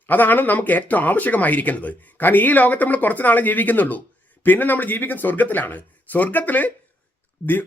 അതാണ് നമുക്ക് ഏറ്റവും ആവശ്യകമായിരിക്കുന്നത്. കാരണം ഈ ലോകത്ത് നമ്മൾ കുറച്ച് നാളെ ജീവിക്കുന്നുള്ളൂ. പിന്നെ നമ്മൾ ജീവിക്കുന്ന സ്വർഗത്തിലാണ് സ്വർഗത്തിൽ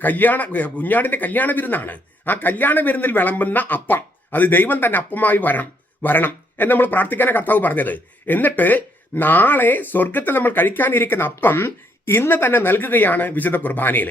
കല്യാണ കുഞ്ഞാടിന്റെ കല്യാണ വിരുന്നാണ്. ആ കല്യാണ വിരുന്നിൽ വിളമ്പുന്ന അപ്പം അത് ദൈവം തന്നെ അപ്പമായി വരണം വരണം എന്ന് നമ്മൾ പ്രാർത്ഥിക്കാനാണ് കർത്താവ് പറഞ്ഞത്. എന്നിട്ട് നാളെ സ്വർഗത്തിൽ നമ്മൾ കഴിക്കാനിരിക്കുന്ന അപ്പം ഇന്ന് തന്നെ നൽകുകയാണ് വിശുദ്ധ കുർബാനയിൽ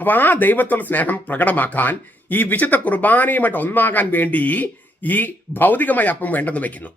അപ്പൊ ആ ദൈവത്തോട് സ്നേഹം പ്രകടമാക്കാൻ ഈ വിശുദ്ധ കുർബാനയുമായിട്ട് ഒന്നാകാൻ വേണ്ടി ഈ ഭൗതികമായ അപ്പം വേണ്ടെന്ന് വെക്കുന്നു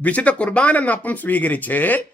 വിശുദ്ധ കുർബാന എന്ന അപ്പം സ്വീകരിച്ച്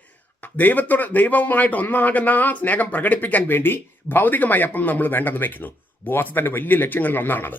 ദൈവത്തോട് ദൈവവുമായിട്ട് ഒന്നാകുന്ന ആ സ്നേഹം പ്രകടിപ്പിക്കാൻ വേണ്ടി ഭൗതികമായി അപ്പം നമ്മൾ വേണ്ടെന്ന് വയ്ക്കുന്നു ഉപവാസത്തിന്റെ വലിയ ലക്ഷ്യങ്ങളിൽ ഒന്നാണത്.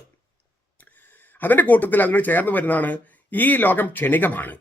അതിന്റെ കൂട്ടത്തിൽ അതിനോട് ചേർന്ന് വരുന്നതാണ് ഈ ലോകം ക്ഷണികമാണ്.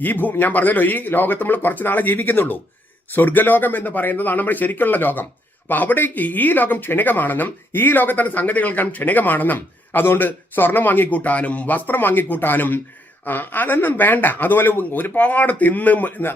ഈ ഭൂ ഞാൻ പറഞ്ഞല്ലോ ഈ ലോകത്ത് നമ്മൾ കുറച്ച് നാളെ ജീവിക്കുന്നുള്ളൂ. സ്വർഗലോകം എന്ന് പറയുന്നതാണ് നമ്മൾ ശരിക്കുള്ള ലോകം. അപ്പൊ അവിടേക്ക് ഈ ലോകം ക്ഷണികമാണെന്നും ഈ ലോകത്തിന്റെ സംഗതികൾക്കാൻ ക്ഷണികമാണെന്നും അതുകൊണ്ട് സ്വർണം വാങ്ങിക്കൂട്ടാനും വസ്ത്രം വാങ്ങിക്കൂട്ടാനും അതൊന്നും വേണ്ട. അതുപോലെ ഒരുപാട് തിന്ന്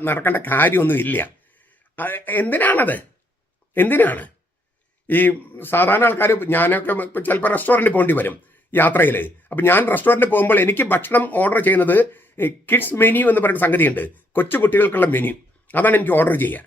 നടക്കേണ്ട കാര്യമൊന്നും ഇല്ല. എന്തിനാണത്? എന്തിനാണ്? ഈ സാധാരണ ആൾക്കാർ ഞാനൊക്കെ ചിലപ്പോൾ റെസ്റ്റോറന്റ് പോകേണ്ടി വരും യാത്രയിൽ അപ്പം ഞാൻ റെസ്റ്റോറന്റ് പോകുമ്പോൾ എനിക്ക് ഭക്ഷണം ഓർഡർ ചെയ്യുന്നത് കിഡ്സ് മെനു എന്ന് പറയുന്ന സംഗതിയുണ്ട്. കൊച്ചു കുട്ടികൾക്കുള്ള മെനു. അതാണ് എനിക്ക് ഓർഡർ ചെയ്യുക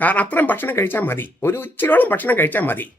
കാരണം അത്രയും ഭക്ഷണം കഴിച്ചാൽ മതി. ഒരു ഇച്ചിരിയോളം ഭക്ഷണം കഴിച്ചാൽ മതി.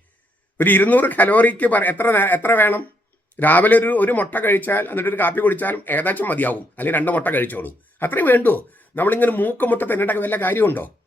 ഒരു ഇരുന്നൂറ് കലോറിക്ക് എത്ര എത്ര വേണം? രാവിലെ ഒരു ഒരു മുട്ട കഴിച്ചാൽ എന്നിട്ട് ഒരു കാപ്പി കുടിച്ചാലും ഏകദേശം മതിയാവും. അല്ലെങ്കിൽ രണ്ട് മുട്ട കഴിച്ചോളൂ. അത്രയും വേണ്ടോ? നമ്മളിങ്ങനെ മൂക്ക് മുട്ട തിന്നിട്ടൊക്കെ വല്ല കാര്യമുണ്ടോ?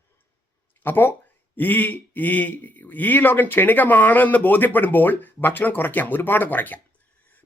അപ്പോൾ ഈ ഈ ഈ ലോകം ക്ഷണികമാണെന്ന് ബോധ്യപ്പെടുമ്പോൾ ഭക്ഷണം കുറയ്ക്കാം ഒരുപാട് കുറയ്ക്കാം.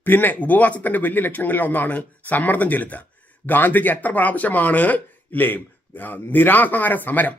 പിന്നെ ഉപവാസത്തിന്റെ വലിയ ലക്ഷ്യങ്ങളിൽ ഒന്നാണ് സമ്മർദ്ദം ചെലുത്തുക. ഗാന്ധിജി എത്ര പ്രാവശ്യമാണ് ഇല്ലേ നിരാഹാര സമരം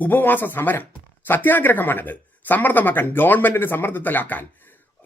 ഉപവാസ സമരം. സത്യാഗ്രഹമാണത്. സമ്മർദ്ദമാക്കാൻ ഗവൺമെന്റിനെ സമ്മർദ്ദത്തിലാക്കാൻ.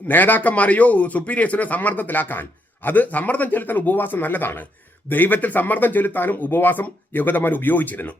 നേതാക്കന്മാരെയോ സുപ്പീരിയേഴ്സിനെ സമ്മർദ്ദത്തിലാക്കാൻ. അത് സമ്മർദ്ദം ചെലുത്താൻ ഉപവാസം നല്ലതാണ്. ദൈവത്തിൽ സമ്മർദ്ദം ചെലുത്താനും ഉപവാസം യഹൂദന്മാർ ഉപയോഗിച്ചിരുന്നു.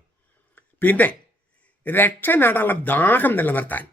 പിന്നെ രക്ഷ നേടാനുള്ള ദാഹം നിലനിർത്താൻ.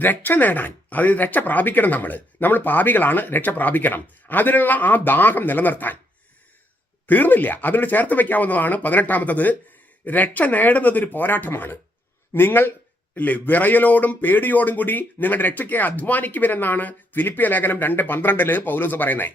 രക്ഷ നേടാൻ അത് രക്ഷ പ്രാപിക്കണം നമ്മൾ. നമ്മൾ പാപികളാണ് രക്ഷ പ്രാപിക്കണം. അതിനുള്ള ആ ദാഹം നിലനിർത്താൻ. തീർന്നില്ല. അതിനോട് ചേർത്ത് വയ്ക്കാവുന്നതാണ് പതിനെട്ടാമത്തത്. രക്ഷ നേടുന്നത് ഒരു പോരാട്ടമാണ്. നിങ്ങൾ ഇല്ലേ? വിറയലോടും പേടിയോടും കൂടി നിങ്ങളുടെ രക്ഷയ്ക്ക് അധ്വാനിക്കുവിനെന്നാണ് ഫിലിപ്പിയ ലേഖനം രണ്ട് പന്ത്രണ്ടിൽ പൗലോസ് പറയുന്നത്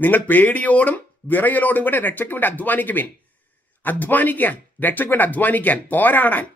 നിങ്ങൾ പേടിയോടും വിറയലോടും കൂടി രക്ഷയ്ക്ക് വേണ്ടി അധ്വാനിക്കുവിൻ. അധ്വാനിക്കാൻ രക്ഷയ്ക്ക് വേണ്ടി അധ്വാനിക്കാൻ പോരാടാൻ.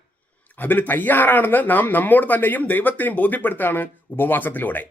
അതിന് തയ്യാറാണെന്ന് നാം നമ്മോട് തന്നെയും ദൈവത്തെയും ബോധ്യപ്പെടുത്തുകയാണ് ഉപവാസത്തിലൂടെ.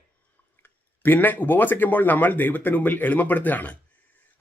പിന്നെ ഉപവസിക്കുമ്പോൾ നമ്മൾ ദൈവത്തിന് മുമ്പിൽ എളിമപ്പെടുത്തുകയാണ്.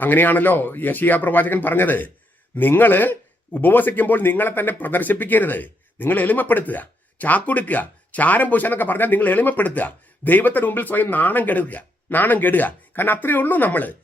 അങ്ങനെയാണല്ലോ യശിയ പ്രവാചകൻ പറഞ്ഞത്. നിങ്ങൾ ഉപവസിക്കുമ്പോൾ നിങ്ങളെ തന്നെ പ്രദർശിപ്പിക്കരുത്. നിങ്ങൾ എളിമപ്പെടുത്തുക. ചാക്കൊടുക്കുക ചാരം പൂശാനൊക്കെ പറഞ്ഞാൽ നിങ്ങൾ എളിമപ്പെടുത്തുക. ദൈവത്തിന് മുമ്പിൽ സ്വയം നാണം കെടുക നാണം കെടുക. കാരണം അത്രയേ ഉള്ളൂ നമ്മൾ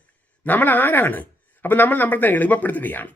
നമ്മൾ ആരാണ്? അപ്പം നമ്മൾ നമ്മളെ തന്നെ എളിമപ്പെടുത്തുകയാണ്.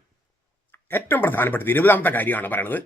ഏറ്റവും പ്രധാനപ്പെട്ടത് ഇരുപതാമത്തെ കാര്യമാണ് പറയുന്നത്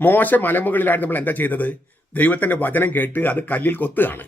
മോശ മലമുകളിലായിട്ട് നമ്മൾ എന്താ ചെയ്തത്? ദൈവത്തിന്റെ വചനം കേട്ട് അത് കല്ലിൽ കൊത്തുകയാണ്.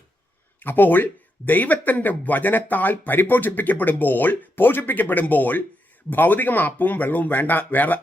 അപ്പോൾ ദൈവത്തിന്റെ വചനത്താൽ പരിപോഷിപ്പിക്കപ്പെടുമ്പോൾ പോഷിപ്പിക്കപ്പെടുമ്പോൾ ഭൗതികം അപ്പവും വെള്ളവും വേണ്ട വേറെ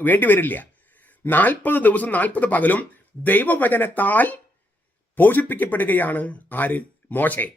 വേണ്ടി വരില്ല നാൽപ്പത് ദിവസം നാൽപ്പത് പകലും ദൈവവചനത്താൽ പോഷിപ്പിക്കപ്പെടുകയാണ് ആര്? മോശെ.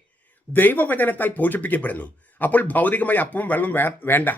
ദൈവവചനത്താൽ പോഷിപ്പിക്കപ്പെടുന്നു. അപ്പോൾ ഭൗതികമായി അപ്പവും വെള്ളം വേണ്ട.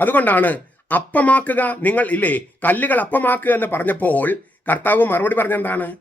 അതുകൊണ്ടാണ് അപ്പമാക്കുക നിങ്ങൾ ഇല്ലേ? കല്ലുകൾ അപ്പമാക്കുക എന്ന് പറഞ്ഞപ്പോൾ കർത്താവ് മറുപടി പറഞ്ഞെന്താണ്?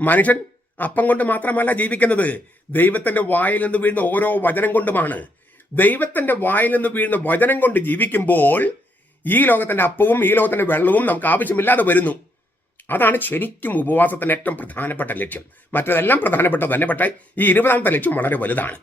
മനുഷ്യൻ അപ്പം കൊണ്ട് മാത്രമല്ല ജീവിക്കുന്നത്. ദൈവത്തിന്റെ വായിൽ നിന്ന് വീഴുന്ന ഓരോ വചനം കൊണ്ടുമാണ്. ദൈവത്തിന്റെ വായിൽ നിന്ന് വീഴുന്ന വചനം കൊണ്ട് ജീവിക്കുമ്പോൾ ഈ ലോകത്തിന്റെ അപ്പവും ഈ ലോകത്തിന്റെ വെള്ളവും നമുക്ക് ആവശ്യമില്ലാതെ വരുന്നു. അതാണ് ശരിക്കും ഉപവാസത്തിന് ഏറ്റവും പ്രധാനപ്പെട്ട ലക്ഷ്യം. മറ്റതെല്ലാം പ്രധാനപ്പെട്ടത് തന്നെ പക്ഷേ ഈ ഇരുപതാമത്തെ ലക്ഷ്യം വളരെ വലുതാണ്.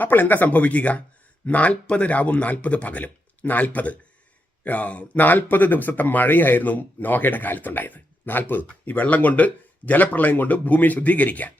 അപ്പോൾ എന്താ സംഭവിക്കുക? നാൽപ്പത് രാവും നാൽപ്പത് പകലും. നാൽപ്പത്. നാൽപ്പത് ദിവസത്തെ മഴയായിരുന്നു നോഹയുടെ കാലത്തുണ്ടായത്. നാൽപ്പത്. ഈ വെള്ളം കൊണ്ട് ജലപ്രളയം കൊണ്ട് ഭൂമി ശുദ്ധീകരിക്കാൻ.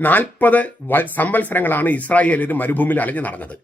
നാൽപ്പത് സംവത്സരങ്ങളാണ് ഇസ്രായേലിന് മരുഭൂമിയിൽ അലഞ്ഞു നടന്നത്.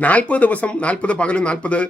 നാൽപ്പത് ദിവസം നാൽപ്പത് പകലും നാൽപ്പത്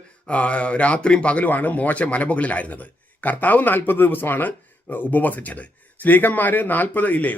രാത്രിയും പകലുമാണ് മോശ മലമുകളിലായിരുന്നത്. കർത്താവ് നാൽപ്പത് ദിവസമാണ് ഉപവസിച്ചത്. സ്ലീഹന്മാര് നാൽപ്പത് ഇല്ലേ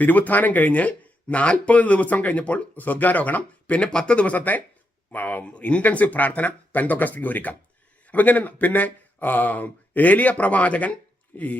തിരുവുത്ഥാനം കഴിഞ്ഞ് നാൽപ്പത് ദിവസം കഴിഞ്ഞപ്പോൾ സ്വർഗാരോഹണം പിന്നെ പത്ത് ദിവസത്തെ ഇന്റൻസീവ് പ്രാർത്ഥന പെന്തോക്കസ്റ്റിക്ക് ഒരുക്കാം അപ്പം ഇങ്ങനെ പിന്നെ ഏലിയ പ്രവാചകൻ ഈ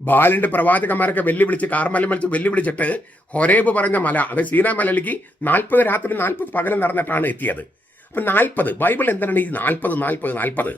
ബാലിന്റെ പ്രവാചകന്മാരൊക്കെ വെല്ലുവിളിച്ച് കാർമല വലിച്ച് വെല്ലുവിളിച്ചിട്ട് ഹൊരേബ് പറഞ്ഞ മല അത് സീന മലയിലേക്ക് നാൽപ്പത് രാത്രി നാൽപ്പത് പകലം നടന്നിട്ടാണ് എത്തിയത്. അപ്പം നാൽപ്പത് ബൈബിൾ എന്താണ് ഈ നാൽപ്പത് നാൽപ്പത് നാൽപ്പത്?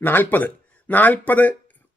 നാൽപ്പത് നാൽപ്പത്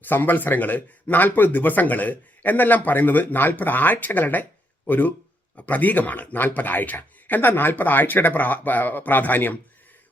സംവത്സരങ്ങൾ നാൽപ്പത് ദിവസങ്ങൾ എന്നെല്ലാം പറയുന്നത് നാൽപ്പത് ആഴ്ചകളുടെ ഒരു പ്രതീകമാണ്. നാൽപ്പത് ആഴ്ച. എന്താ നാൽപ്പത് ആഴ്ചയുടെ പ്രാ- പ്രാ- പ്രാധാന്യം?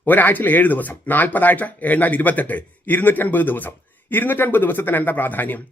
ഒരാഴ്ചയിൽ ഏഴ് ദിവസം. നാൽപ്പതാഴ്ച ഏഴാൽ ഇരുപത്തെട്ട്. ഇരുന്നൂറ്റൻപത് ദിവസം. ഇരുന്നൂറ്റൻപത് ദിവസത്തിന് എന്താ പ്രാധാന്യം?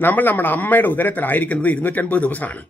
നമ്മൾ നമ്മുടെ അമ്മയുടെ ഉദരത്തിലായിരിക്കുന്നത് ഇരുന്നൂറ്റൻപത് ദിവസമാണ്.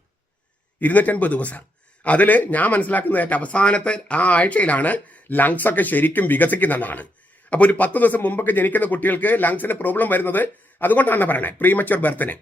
ഇരുന്നൂറ്റൻപത് ദിവസം. അതിൽ ഞാൻ മനസ്സിലാക്കുന്നത് ഏറ്റവും അവസാനത്തെ ആ ആഴ്ചയിലാണ് ലങ്സ് ഒക്കെ ശരിക്കും വികസിക്കുന്നതാണ് അപ്പോൾ ഒരു പത്ത് ദിവസം മുമ്പൊക്കെ ജനിക്കുന്ന കുട്ടികൾക്ക് ലങ്സിന് പ്രോബ്ലം വരുന്നത് അതുകൊണ്ടാണ് പറയണേ പ്രീമച്ചുവർ ബർത്തിന്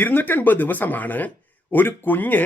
ഇരുന്നൂറ്റൻപത് ദിവസമാണ് ഒരു കുഞ്ഞ്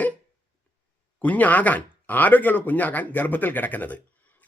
കുഞ്ഞാകാൻ ആരോഗ്യമുള്ള കുഞ്ഞാകാൻ ഗർഭത്തിൽ കിടക്കുന്നത്.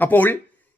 അപ്പോൾ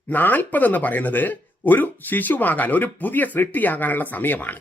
നാൽപ്പത് എന്ന് പറയുന്നത് ഒരു ശിശുവാകാൻ ഒരു പുതിയ സൃഷ്ടിയാകാനുള്ള സമയമാണ്.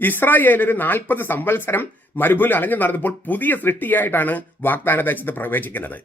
ഇസ്രായേലര് നാൽപ്പത് സംവത്സരം മരുഭൂമി അലഞ്ഞു നടന്നപ്പോൾ പുതിയ സൃഷ്ടിയായിട്ടാണ് വാഗ്ദാന ദേശത്ത് പ്രവേശിക്കുന്നത്.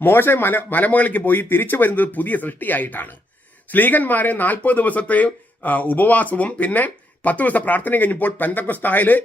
മോശ മല മലമുകളിലേക്ക് പോയി തിരിച്ചു വരുന്നത് പുതിയ സൃഷ്ടിയായിട്ടാണ്. സ്ലീഹന്മാരെ നാൽപ്പത് ദിവസത്തെ ഉപവാസവും പിന്നെ പത്ത് ദിവസത്തെ പ്രാർത്ഥന കഴിഞ്ഞപ്പോൾ പെന്തക്കുസ്തായിൽ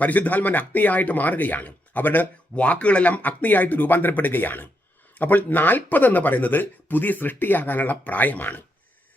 പരിശുദ്ധാത്മൻ അഗ്നിയായിട്ട് മാറുകയാണ്. അവരുടെ വാക്കുകളെല്ലാം അഗ്നിയായിട്ട് രൂപാന്തരപ്പെടുകയാണ്. അപ്പോൾ നാൽപ്പത് എന്ന് പറയുന്നത് പുതിയ സൃഷ്ടിയാകാനുള്ള പ്രായമാണ്.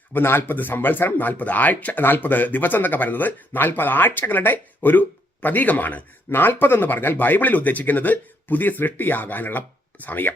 അപ്പോൾ നാൽപ്പത് സംവത്സരം നാൽപ്പത് ആഴ്ച നാൽപ്പത് ദിവസം എന്നൊക്കെ പറയുന്നത് നാൽപ്പത് ആഴ്ചകളുടെ ഒരു പ്രതീകമാണ്. നാൽപ്പത് എന്ന് പറഞ്ഞാൽ ബൈബിളിൽ ഉദ്ദേശിക്കുന്നത് പുതിയ സൃഷ്ടിയാകാനുള്ള സമയം.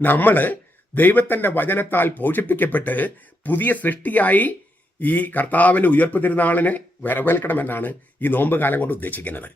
നമ്മൾ ദൈവത്തിന്റെ വചനത്താൽ പോഷിപ്പിക്കപ്പെട്ട് പുതിയ സൃഷ്ടിയായി ഈ കർത്താവിന്റെ ഉയർപ്പ് തിരുനാളിനെ വരവേൽക്കണമെന്നാണ് ഈ നോമ്പ് കാലം കൊണ്ട് ഉദ്ദേശിക്കുന്നത്.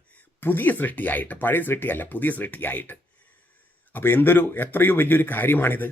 പുതിയ സൃഷ്ടിയായിട്ട് പഴയ സൃഷ്ടിയല്ല പുതിയ സൃഷ്ടിയായിട്ട്. അപ്പോൾ എന്തൊരു എത്രയോ വലിയൊരു കാര്യമാണിത്.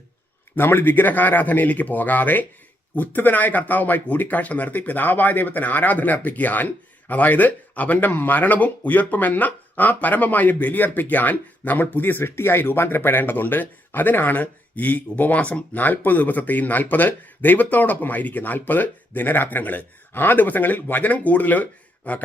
നമ്മൾ വിഗ്രഹാരാധനയിലേക്ക് പോകാതെ ഉത്തിതനായ കർത്താവുമായി കൂടിക്കാഴ്ച നടത്തി പിതാവായ ദൈവത്തിന് ആരാധന അർപ്പിക്കാൻ അതായത് അവന്റെ മരണവും ഉയർപ്പും എന്ന ആ പരമമായ ബലിയർപ്പിക്കാൻ നമ്മൾ പുതിയ സൃഷ്ടിയായി രൂപാന്തരപ്പെടേണ്ടതുണ്ട്. അതിനാണ് ഈ ഉപവാസം നാൽപ്പത് ദിവസത്തെയും നാൽപ്പത് ദൈവത്തോടൊപ്പമായിരിക്കും നാൽപ്പത് ദിനരാത്രങ്ങൾ ആ ദിവസങ്ങളിൽ വചനം കൂടുതൽ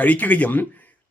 കഴിക്കുകയും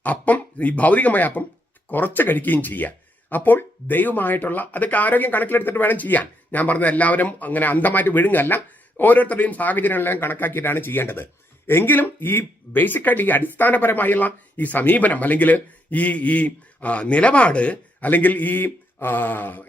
അപ്പം ഈ ഭൗതികമായ അപ്പം കുറച്ച് കഴിക്കുകയും ചെയ്യുക അപ്പോൾ ദൈവമായിട്ടുള്ള അതൊക്കെ ആരോഗ്യം കണക്കിലെടുത്തിട്ട് വേണം ചെയ്യാൻ. ഞാൻ പറഞ്ഞത് എല്ലാവരും അങ്ങനെ അന്ധമായിട്ട് വിഴുങ്ങല്ല. ഓരോരുത്തരുടെയും സാഹചര്യങ്ങളെല്ലാം കണക്കാക്കിയിട്ടാണ് ചെയ്യേണ്ടത്. എങ്കിലും ഈ ബേസിക്കായിട്ട് ഈ അടിസ്ഥാനപരമായുള്ള ഈ സമീപനം അല്ലെങ്കിൽ ഈ ഈ നിലപാട് അല്ലെങ്കിൽ ഈ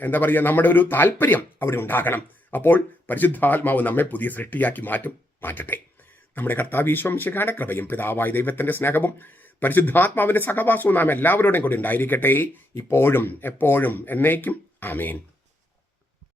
എന്താ പറയുക നമ്മുടെ ഒരു താല്പര്യം അവിടെ ഉണ്ടാകണം. അപ്പോൾ പരിശുദ്ധാത്മാവ് നമ്മെ പുതിയ സൃഷ്ടിയാക്കി മാറ്റും മാറ്റട്ടെ. നമ്മുടെ കർത്താവ് ഈശോംശിഖാന കൃപയും പിതാവായ ദൈവത്തിന്റെ സ്നേഹവും പരിശുദ്ധാത്മാവിന്റെ സഹവാസവും നാം എല്ലാവരോടും കൂടി ഉണ്ടായിരിക്കട്ടെ. ഇപ്പോഴും എപ്പോഴും എന്നേക്കും. ആമേൻ.